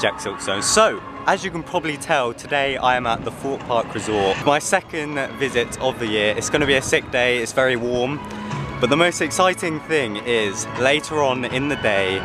Jack Silkstone. So, as you can probably tell, today I am at the Thorpe Park Resort. My second visit of the year. It's going to be a sick day, it's very warm. But the most exciting thing is, later on in the day,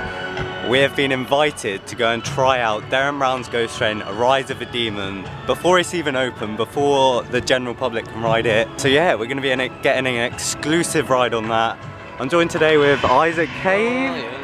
we have been invited to go and try out Derren Brown's Ghost Train, Rise of a Demon, before it's even open, before the general public can ride it. So yeah, we're going to be getting an exclusive ride on that. I'm joined today with Izaak Cave. Oh,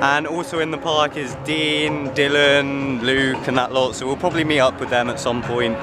And also in the park is Dean, Dylan, Luke and that lot. So we'll probably meet up with them at some point.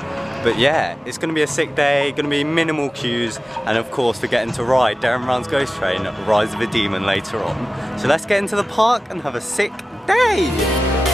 But yeah, it's going to be a sick day, going to be minimal queues, and of course we're getting to ride Derren Brown's Ghost Train, Rise of a Demon later on. So let's get into the park and have a sick day!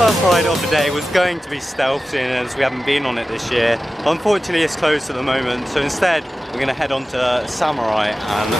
First ride of the day was going to be stealth seeing as we haven't been on it this year. Unfortunately it's closed at the moment so instead we're going to head on to Samurai and...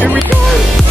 Here we go!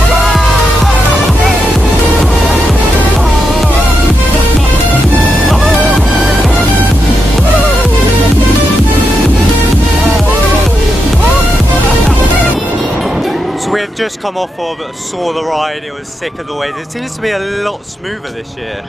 Just come off of Saw the Ride, it was sick as always. It seems to be a lot smoother this year.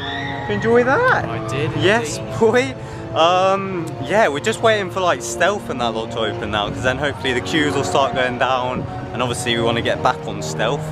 Did you enjoy that? I did. Yes, boy. Um, yeah, we're just waiting for like Stealth and that lot to open now because then hopefully the queues will start going down and obviously we want to get back on Stealth.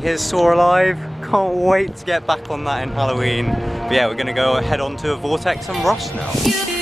Here's Saw Alive, can't wait to get back on that in Halloween. But yeah, we're going to go head on to Vortex and Rush now.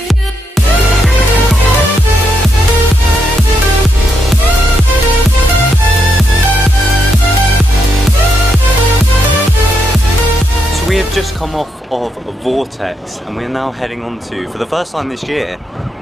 We have just come off of Vortex and we're now heading on to, for the first time this year,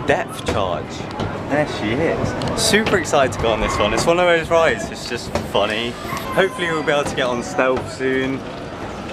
Depth Charge. There she is. Super excited to go on this one. It's one of those rides, it's just funny. Hopefully we'll be able to get on Stealth soon.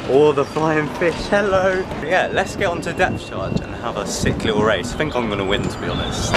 Or the Flying Fish, hello. But yeah, let's get on to Depth Charge and have a sick little race. I think I'm gonna win to be honest.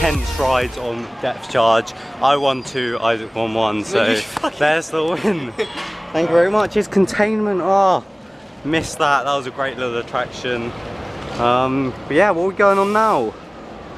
10 strides on depth charge. I won two, Izaak won one, so there's the win. Thank you very much. It's containment. Oh, missed that. That was a great little attraction. Um, but yeah, what are we going on now?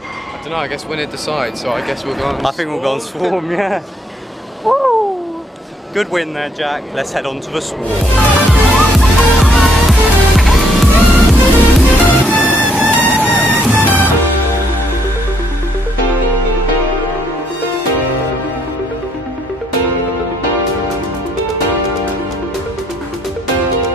I don't know. I guess winner decides, so I guess we'll go on. I think we'll go on swarm, yeah. Woo! Good win there, Jack. Let's head on to the swarm.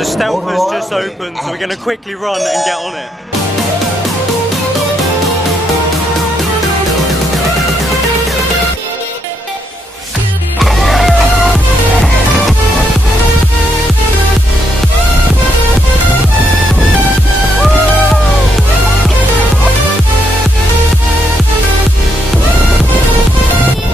So stealth has just opened, so we're going to quickly run and get on it.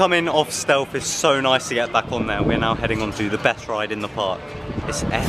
Coming off stealth, is so nice to get back on there. We're now heading on to the best ride in the park. It's X.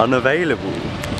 Unavailable.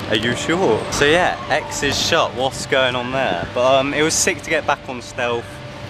Are you sure? So yeah, X is shut. What's going on there? But um, it was sick to get back on stealth.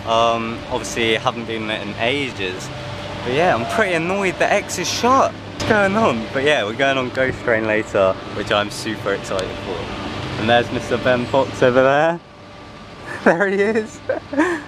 Um, obviously, haven't been there in ages. But yeah, I'm pretty annoyed that X is shut. What's going on? But yeah, we're going on Ghost Train later, which I'm super excited for. And there's Mr. Ben Fox over there. there he is.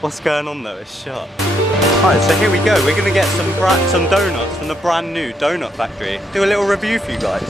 What's going on though? It's shut. Alright, so here we go. We're gonna get some some donuts from the brand new donut factory. Do a little review for you guys.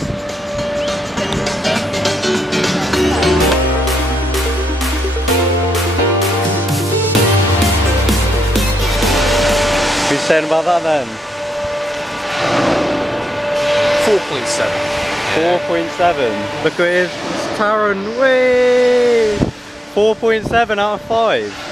Who's saying about that then? 4.7. 4.7. Look at his Taron. Way. 4.7 out of 5.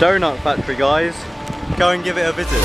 Donut Factory guys. Go and give it a visit.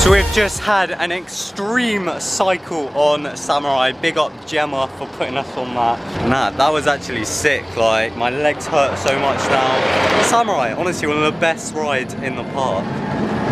So we've just had an extreme cycle on Samurai. Big up Gemma for putting us on that. Nah, that was actually sick. Like, my legs hurt so much now. Samurai, honestly, one of the best rides in the park.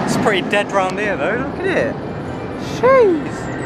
It's pretty dead round here though, look at it. Jeez.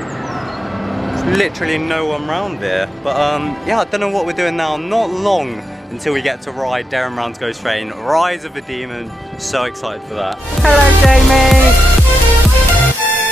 Literally no one round here. But um, yeah, I don't know what we're doing now. Not long until we get to ride Derren Brown's Ghost Train, Rise of the Demon. So excited for that. Hello, Jamie.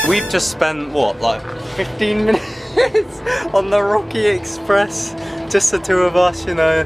We've just spent, what, like 15 minutes on the Rocky Express. Just the two of us, you know.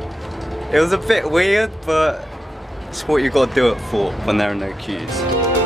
It was a bit weird, but it's what you gotta do it for when there are no queues.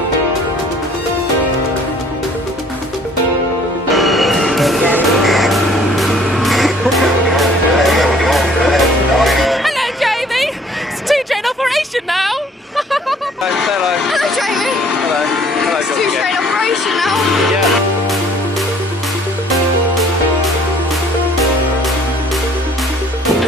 Hello. Hello, Jamie. Hello. Hello, It's two-train operation now. Yeah.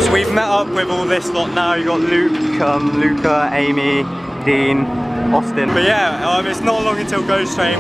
So we've met up with all this lot now. You've got Luke, um, Luca, Amy, Dean, Austyn. But yeah, um, it's not long until Ghost Train.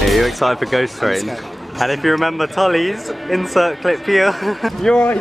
Are you excited for Ghost Train? And if you remember Tully's, insert clip here. You're right,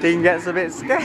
Dean. You- gets a bit scared.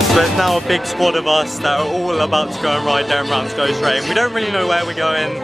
So there's now a big squad of us that are all about to go and ride Derren Brown's Ghost Train. We don't really know where we're going.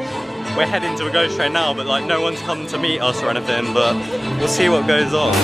We're heading to a Ghost Train now, but like no one's come to meet us or anything, but we'll see what goes on.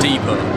deeper,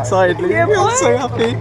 You excited, Yeah, we're so happy.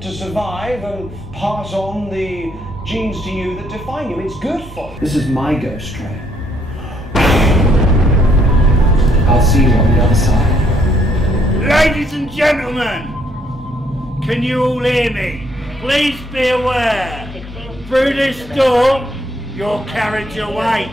to survive and pass on the genes to you that define you. It's good for you. This is my ghost train. I'll see you on the other side. Ladies and gentlemen, can you all hear me? Please be aware, through this door, your carriage awaits,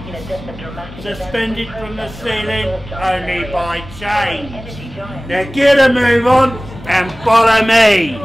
suspended from the ceiling only by chains. Now get a move on and follow me.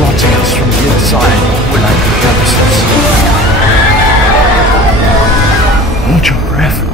Rotting us from the inside Hold your breath.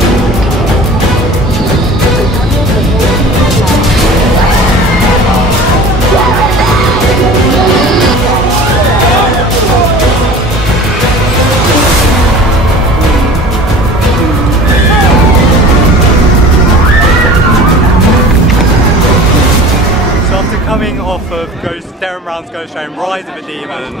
Derren Brown's Ghost Train, Rise of a Demon,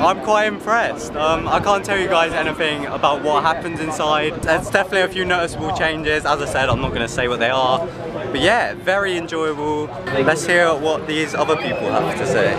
I'm quite impressed. Um, I can't tell you guys anything about what happens inside. There's definitely a few noticeable changes. As I said, I'm not going to say what they are. But yeah, very enjoyable. Let's hear what these other people have to say.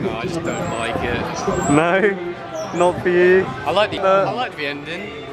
No, I just don't like it. No, not for you. I like the I like the ending.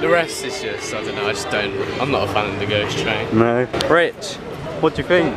The rest is just I don't know. I just don't. I'm not a fan of the Ghost Train. No. Rich, what do you think?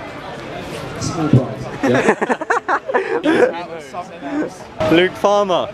Luke Farmer,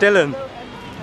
Dylan,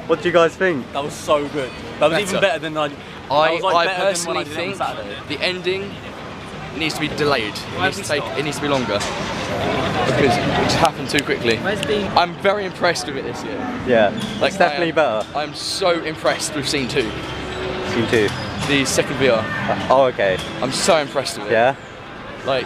what do you guys think? That was so good. That was even better than I. I, that was, like, I better than personally I did it on think the ending needs to be delayed. It needs to take. It needs to be longer because it just happened too quickly. I'm very impressed with it this year. Yeah, Like it's definitely I am, better. I'm so impressed with scene two, Scene two. the second VR. Oh, okay. I'm so impressed with it. Yeah. Like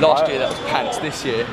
last year that was pants. This year,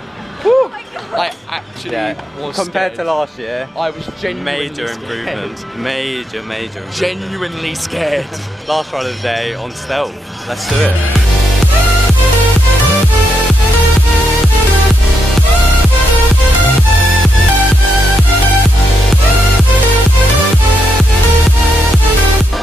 oh I actually Yeah, was compared scared. to last year, I was genuinely major scared. improvement. Major, major improvement. Genuinely scared. Last ride of the day on stealth. Let's do it.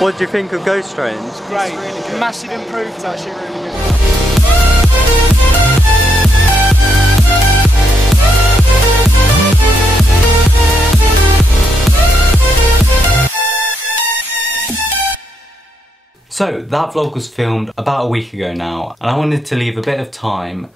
What do you think of Ghost Train? Great. Massive improvement, actually, really good. So that vlog was filmed about a week ago now and I wanted to leave a bit of time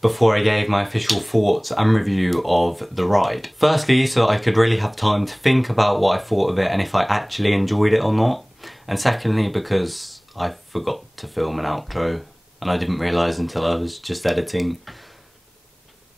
before I gave my official thoughts and review of the ride. Firstly, so I could really have time to think about what I thought of it and if I actually enjoyed it or not. And secondly, because I forgot to film an outro and I didn't realise until I was just editing.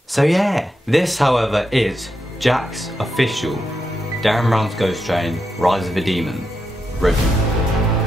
So yeah, this however is Jack's official Derren Brown's Ghost Train Rise of a Demon review.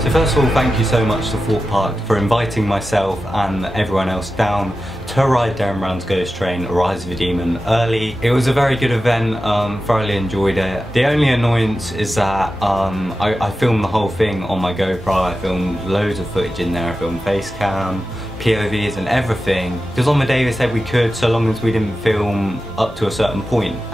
So first of all, thank you so much to Thorpe Park for inviting myself and everyone else down to ride Derren Brown's Ghost Train Rise of a Demon early. It was a very good event, um, thoroughly enjoyed it. The only annoyance is that um, I, I filmed the whole thing on my GoPro, I filmed loads of footage in there, I filmed face cam, POVs and everything. Because on the day they said we could so long as we didn't film up to a certain point. point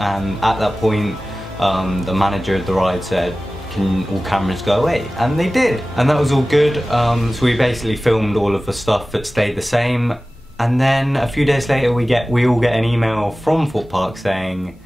and at that point um, the manager of the ride said can all cameras go away? And they did. And that was all good. Um, so we basically filmed all of the stuff that stayed the same. And then a few days later we get we all get an email from Thorpe Park saying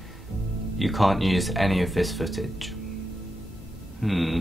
you can't use any of this footage. Hmm.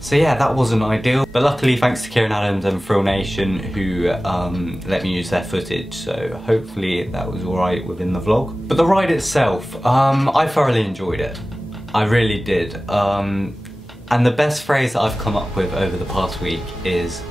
So yeah, that wasn't ideal. But luckily thanks to Kieran Adams and Thrill Nation who um, let me use their footage. So hopefully that was alright within the vlog. But the ride itself, um, I thoroughly enjoyed it. I really did. Um, and the best phrase I've come up with over the past week is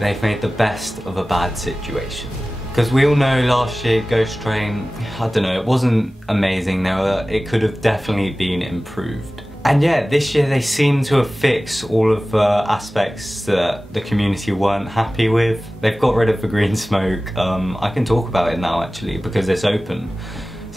they've made the best of a bad situation. Because we all know last year Ghost Train, I don't know, it wasn't amazing. There were, it could have definitely been improved. And yeah, this year they seem to have fixed all of the aspects that the community weren't happy with. They've got rid of the green smoke. Um, I can talk about it now actually because it's open.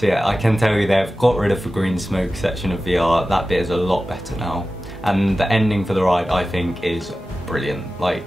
So yeah, I can tell you they've got rid of the green smoke section of VR. That bit is a lot better now. And the ending for the ride I think is brilliant. Like,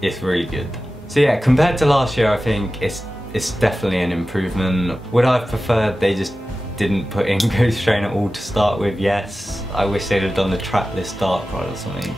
it's really good. So yeah, compared to last year I think it's it's definitely an improvement. Would I have preferred they just didn't put in Ghost Train at all to start with? Yes. I wish they'd have done the trackless dark ride or something.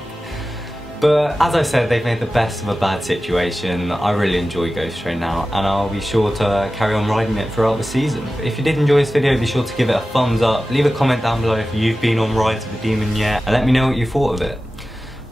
But as I said, they've made the best of a bad situation. I really enjoy Ghost Train now and I'll be sure to carry on riding it throughout the season. If you did enjoy this video, be sure to give it a thumbs up. Leave a comment down below if you've been on Rise of the Demon yet and let me know what you thought of it.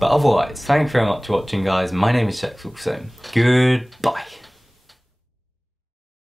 But otherwise, thank you very much for watching guys. My name is Jack so goodbye.